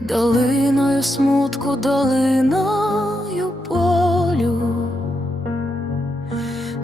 Долиною смутку, долиною полю,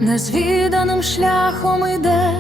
незвіданим шляхом іде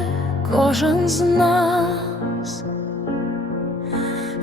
кожен з нас,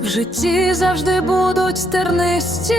в житті завжди будуть тернисті.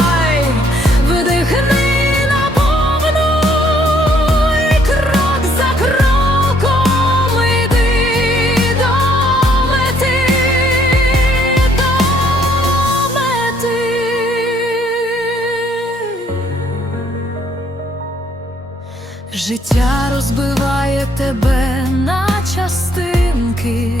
Життя розбиває тебе на частинки,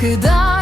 кидає.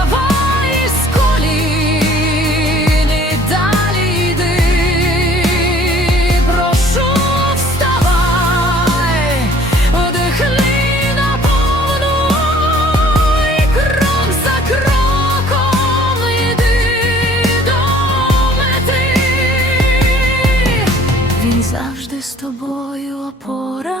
тобою опора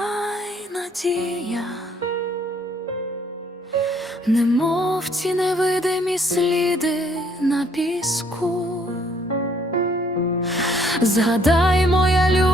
й надія, немов ці невидимі сліди на піску, згадай моя любов.